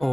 โอ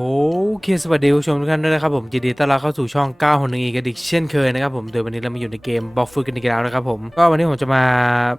เคสวัสดีผู้ชมทุกท่านด้วยนะครับผมยินดีต้อนรับเข้าสู่ช่อง9คนหนึ่งอีกกันอีกเช่นเคยนะครับผมโดยวันนี้เรามาอยู่ในเกมบล็อกฟูดกันอีกแล้วนะครับผมก็วันนี้ผมจะมา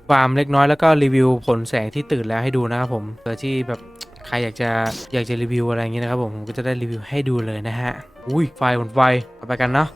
ฟาร์มเล็กน้อยแล้วก็รีวิวผลแสงที่ตื่นแล้วให้ดูนะครับผมเผื่อที่แบบใครอยากจะอยากจะรีวิวอะไรอย่างเงี้ยนะครับผมผมก็จะได้รีวิวให้ดูเลยนะฮะอุ้ยไฟบนไฟเอาไปกันเนาะ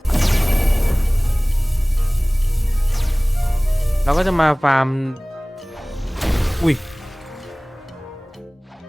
เราก็จะมาฟาร์มอุ้ย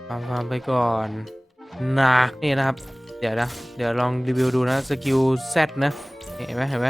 ฟาร์มฟาร์มไปก่อน นะนี่นะครับ เดี๋ยวนะเดี๋ยวลองรีวิวดูนะสกิล Z นะนี่เห็นไหมเห็นไหม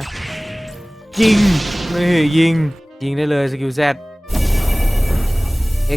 ยิงนี่ยิง ยิงได้เลยสกิล Z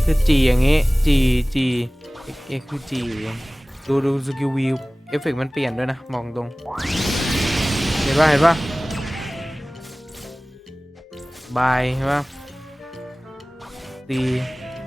X คือ G อย่างงี้ G G X X คือ G ดูดูสกิลวิวเอฟเฟกมันเปลี่ยนด้วยนะ มองตรง เห็นป่ะเห็นป่ะบายเห็นป่ะดี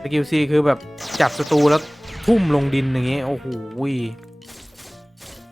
สกิล C คือแบบจับศัตรูแล้ว ทุ่มลงดินอย่างเงี้ยโอ้โห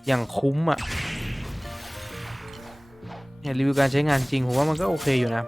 อย่างคุ้มอะเนี่ยรีวิวการใช้งานจริงผมว่ามันก็โอเคอยู่นะ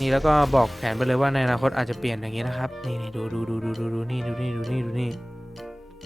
นี่แล้วก็บอกแผนไปเลยว่าในอนาคตอาจจะเปลี่ยนอย่างนี้นะครับ นี่นี่ดูดูดูดูดูดูนี่ดูนี่ดูนี่ดูนี่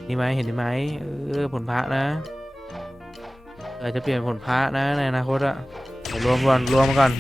นี่ไหมเห็นไหมเออผลพระนะอาจจะเปลี่ยนผลพระนะในอนาคตอะเดี๋ยวรวมก่อนรวมก่อน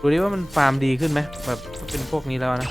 ดูดิว่ามันฟาร์มดีขึ้นไหมแบบเป็นพวกนี้แล้วนะ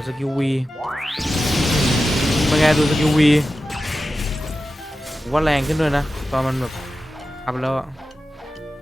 ดสกิลวีเป็นไงดูสกิลวีผมว่าแรงขึ้นด้วยนะ ตอนมันแบบอัพแล้วอะ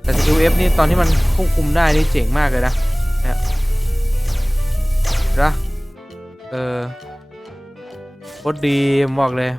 แต่สกิลเอฟนี่ตอนที่มันควบคุมได้นี่เจ๋งมากเลยนะเนี่ยนะเออโคตรดีบอกเลย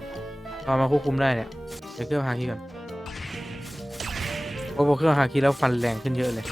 ตอนมาควบคุมได้เนี่ยเดี๋ยวเครื่องฮาคิก่อนโอ้โหเครื่องฮาคิแล้วฟันแรงขึ้นเยอะเลย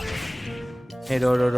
เฮ้ยโดโดโด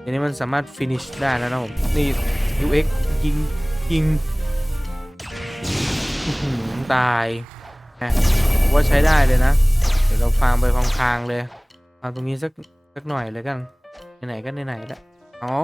เดี๋ยวนี้มันสามารถฟินิชได้แล้วนะผม นี่ UX ยิง ยิงตายนะว่าใช้ได้เลยนะ เดี๋ยวเราฟาร์มไปพางๆเลย เอาตรงนี้สักสักหน่อยเลยกัน ไหนๆก็ไหนๆละอ๋อ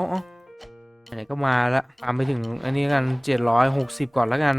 ไหนๆก็มาละฟาร์มไปถึงอันนี้กันเจ็ดร้อยหกสิบก่อนแล้วกัน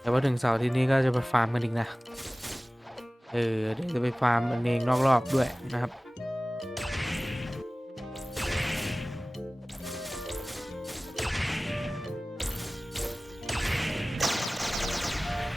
เดี๋ยวพอถึงเสาร์อาที่นี้ก็จะไปฟาร์มกันอีกนะ เออเดี๋ยวจะไปฟาร์มอันเองนอกรอบด้วยนะครับ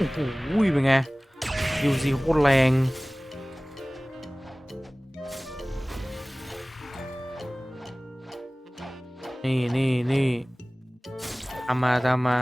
อ้โหเป็นไงยูซีโคตรแรงนี่นี่นี่ตามมาตามมา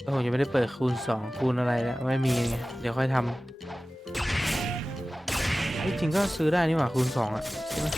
แล้วผมยังไม่ได้เปิดคูณสองคูณอะไรแล้วไม่มีไงเดี๋ยวค่อยทำเฮ้จริงก็ซื้อได้นี่หว่าคูณสองอะใช่ไหม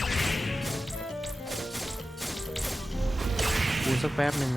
คูณสักแป๊บหนึ่ง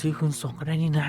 ซื้อคูณสองก็ได้นี่นะ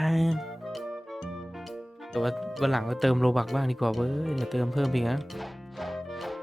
แต่ว่าวันหลังก็เติมโลบักบ้างดีกว่าเว้ยเดี๋ยวเติมเพิ่มอีกนะ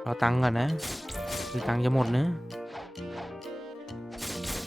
รอตังค์ก่อนนะคือตังค์จะหมดนะ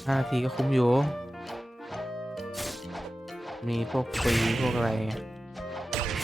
ห้านาทีก็คุ้มอยู่ มีพวกฟรีพวกอะไรไง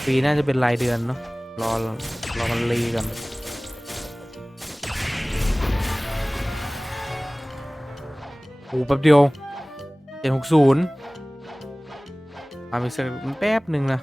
ฟรีน่าจะเป็นรายเดือนเนาะรอรอมันรีกันโอ้แป๊บเดียวเจ็ดหกศูนย์ มาอีกสักแป๊บหนึ่งนะ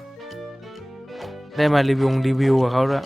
ได้มารีวิวรีวิวกับเขาด้วย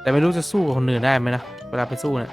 แต่ไม่รู้จะสู้กับคนอื่นได้ไหมนะ เวลาไปสู้เนี่ย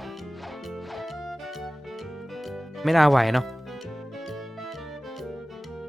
ไม่น่าไหวเนาะ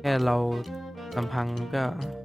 แค่เราลำพังก็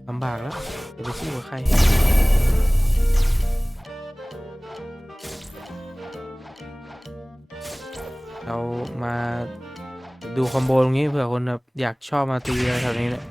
ลำบากแล้วจะไปสู้กับใครเรามาดูคอมโบตรงนี้เผื่อคนแบบอยากชอบมาตีอะไรแถวนี้เนี่ย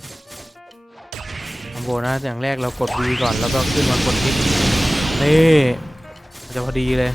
โบนะอย่างแรกเรากด V ก่อนแล้วก็ขึ้นมากดคลิกนี่จะพอดีเลย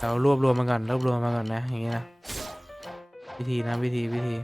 เรารวบรวมมาก่อนรวบรวมมาก่อนนะอย่างนี้นะวิธีนะวิธีวิธี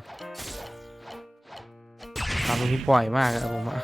ทำตรงนี้ปล่อยมากอะผมอะ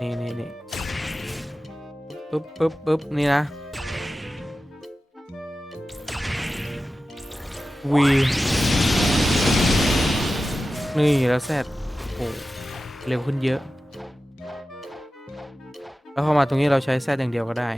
นี่นี่นี่ปึ๊บปึ๊บปึ๊บนี่นะ วีนี่แล้วแซดโอ้เร็วขึ้นเยอะ แล้วพอมาตรงนี้เราใช้แซดอย่างเดียวก็ได้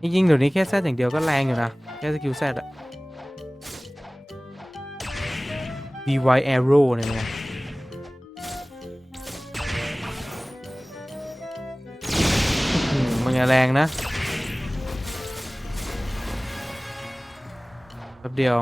จริงๆเดี๋ยวนี้แค่แซดอย่างเดียวก็แรงอยู่นะ แค่สกิลแซดอะ DY Arrow เนี่ยไงมันแรงนะ เดียว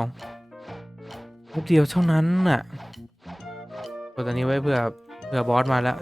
แป๊บเดียวเท่านั้นน่ะกดตัวนี้ไว้เผื่อเผื่อบอสมาแล้ว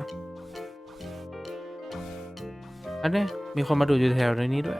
อันนี้มีคนมาดูอยู่แถวในนี้ด้วย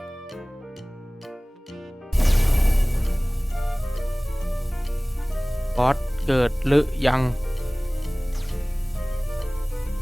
บอสเกิดหรือยัง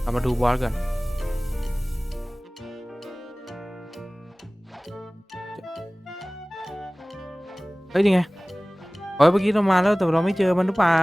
เรามาดูบอสกันเฮ้ยยังไง โอ้ยเมื่อกี้เรามาแล้วแต่เราไม่เจอมันหรือเปล่า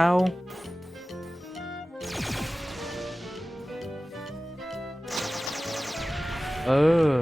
เออ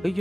เฮ้ยโย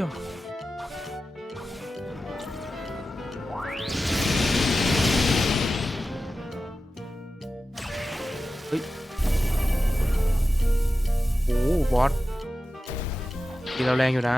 เฮ้ย โอ้โหบอส ทีเราแรงอยู่นะ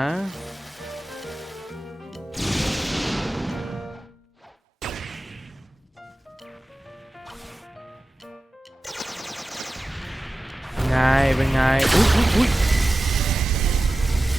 เป็นไงเป็นไงอุ้ยอุ้ยอุ้ย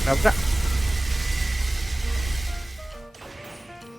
แล้วก็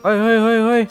เฮ้ยเฮ้ยเฮ้ยเฮ้ย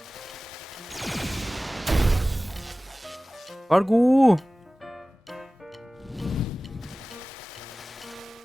กอดกู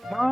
ไม่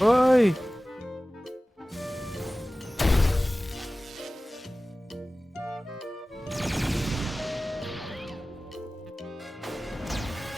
เฮ้ย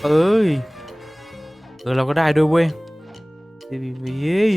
เอ้ย เออเราก็ได้ด้วยเว้ยเฮ้ย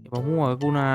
อย่ามามั่วกูนะ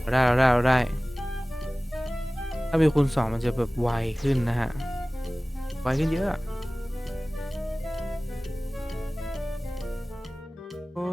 เราได้เราได้เราได้ ถ้ามีคูณสองมันจะแบบไวขึ้นนะฮะ ไวขึ้นเยอะโอ้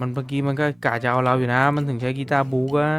มันเมื่อกี้มันก็กะจะเอาเราอยู่นะ มันถึงใช้กีตาร์บูกอะ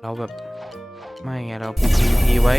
เราแบบ ไม่ไงเราปิด PVP ไว้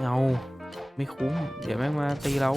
เงาไม่คุ้ม เดี๋ยวแม่งมาตีเรา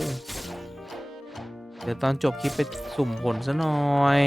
เดี๋ยวตอนจบคลิปไปสุ่มผลซะหน่อย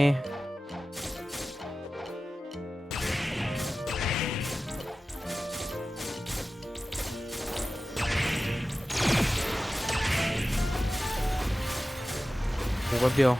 โอ้แป๊บเดียว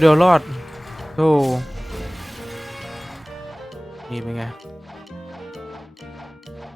เดี๋ยวรอดโธ่นี่เป็นไง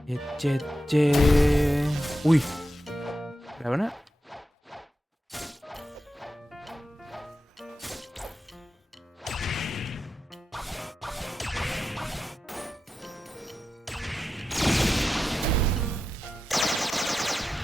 เจ็ดเจ็ดเจอุ้ยอะไรวะนะ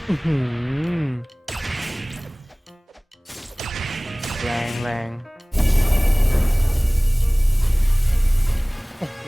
อื้อหือแรงแรง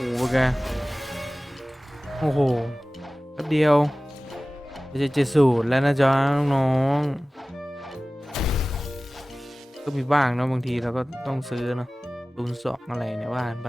อ้โหเป็นไงโอ้โหแป๊บเดียวจะเจสูตรแล้วนะจ๊ะน้องๆก็มีบ้างเนาะบางทีเราก็ต้องซื้อเนาะตูนสองอะไรเนี่ยว่ากันไป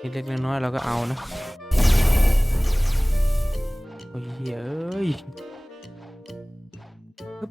นิดเล็กๆน้อยๆเราก็เอานะโอ้ยเฮ้ยปึ๊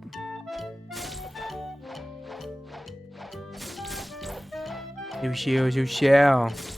บชิวๆชิวๆ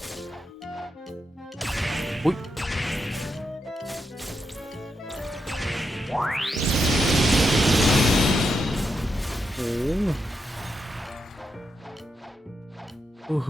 โอ้โอ้โห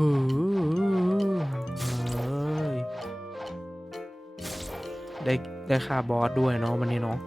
ได้ได้ค่าบอสด้วยเนาะวันนี้เนาะ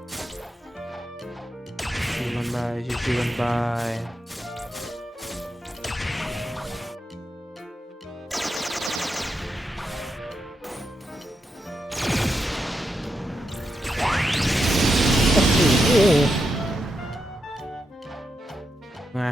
ชิวกันไปชิวกันไป โอ้ไง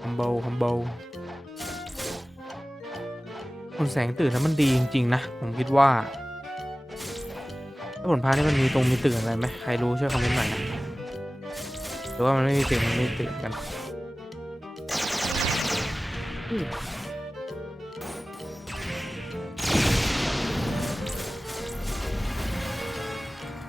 คัมโบคัมโบคนแสงตื่นแล้วมันดีจริง ๆ นะ ผมคิดว่า ถ้าผลพานี่มันมีตรงมีตื่นอะไรไหมใครรู้ช่วยคอมเมนต์หน่อยนะหรือว่ามันไม่มีตื่นมันไม่ตื่นกัน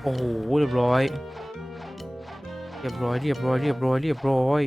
โอ้โหเรียบร้อย เรียบร้อยเรียบร้อยเรียบร้อยเรียบร้อย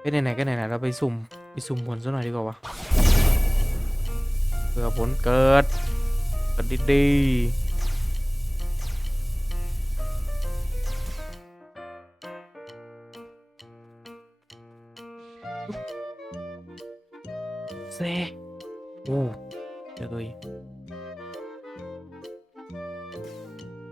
เอ้ยไหนๆก็ไหนๆเราไปสุ่มไปสุ่มผลซะหน่อยดีกว่าวะเผื่อผลเกิดเกิดดีๆ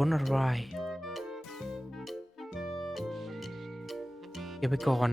ผลอะไรเก็บไปก่อน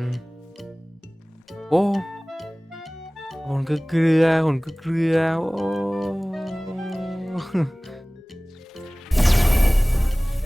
โอ้ผลคือเกลือผลคือเกลือ โอ้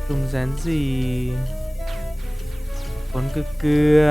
จุ่มแสนสี่ผลคือเกลือ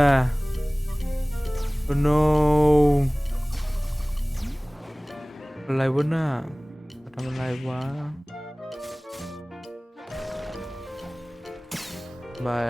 โอ้ no อะไรวะน่ะมาทำอะไรวะ บา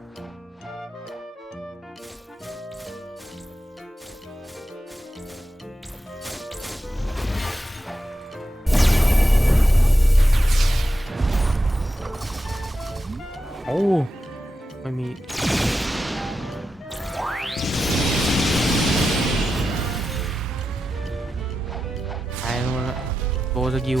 สกิล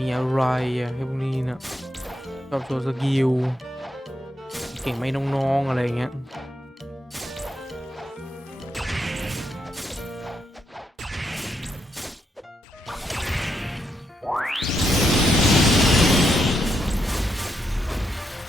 มีอะไรอะให้พวกนี้นะชอบโชว์สกิล เก่งไหมน้องๆอะไรเงี้ย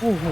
โอ้โห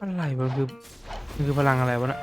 อะไรมันคือมันคือพลังอะไรวะนะ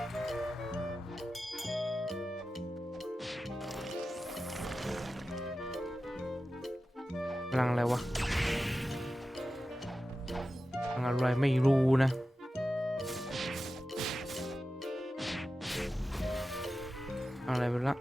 อะไรไปละ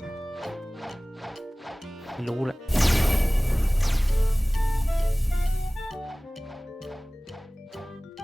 รู้แหละ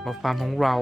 มาฟาร์มของเรา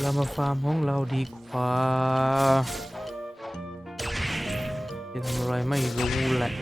เรามาฟาร์มของเราดีกว่า จะทำอะไรไม่รู้แหละ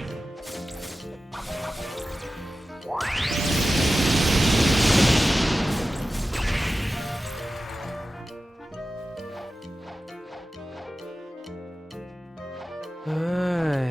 เฮ้ย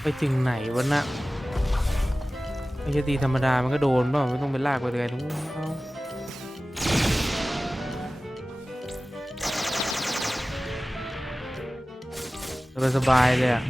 ไปถึงไหนวะนะ ไม่ตีธรรมดามันก็โดนเปล่าไม่ต้องไปลากไปเลยทุกเอาสบายสบายเลยอะ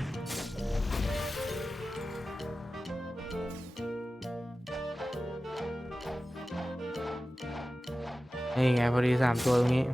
นี่ไงพอดีสามตัวตรงนี้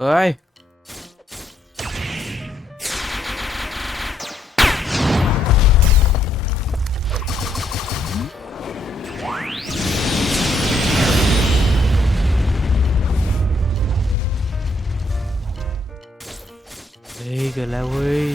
เฮ้ย แล้วเว้ย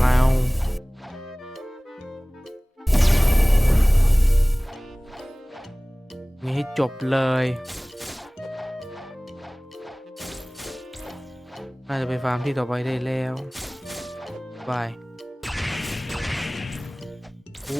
แล้วมีให้จบเลย น่าจะไปฟาร์มที่ต่อไปได้แล้วบายโอ้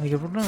อะไรกันพวกน่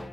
ะ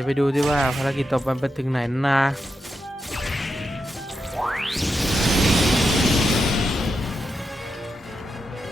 จะไปดูที่ว่าภารกิจต่อไปไปถึงไหนนะ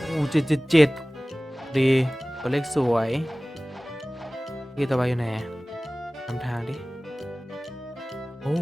โอ้เจ็ดเจ็ดเจ็ดดีตัวเลขสวยภารกิจต่อไปอยู่ไหนนำทางดิ โอ้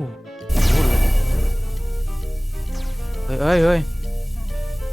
เฮ้ยเฮ้ยเฮ้ย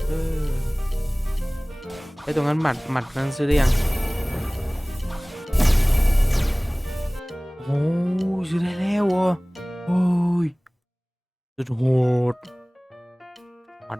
เออไอตรงนั้นหมัดหมัดนั้นซื้อได้ยัง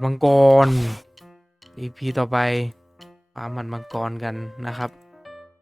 มังกร EP ต่อไปปาหมัดมังกรกันนะครับ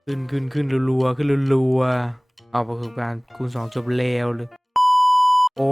ขึ้นขึ้นขึ้นรัวๆขึ้นรัวๆเอาประสบการณ์คูณ 2 จบเร็วเลยโอ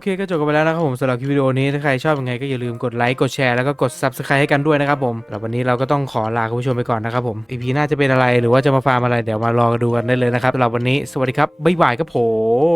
เคก็จบกันไปแล้วนะครับผมสำหรับคลิปวิดีโอนี้ถ้าใครชอบยังไงก็อย่าลืมกดไลค์กดแชร์แล้วก็กด Subscribe ให้กันด้วยนะครับผมสำหรับวันนี้เราก็ต้องขอลาคุณผู้ชมไปก่อนนะครับผม EP หน้าจะเป็นอะไรหรือว่าจะมาฟาร์มอะไรเดี๋ยวมารอดูกันได้เลยนะครับสำหรับวันนี้สวัสดีครับบ๊ายบายครับผ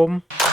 ม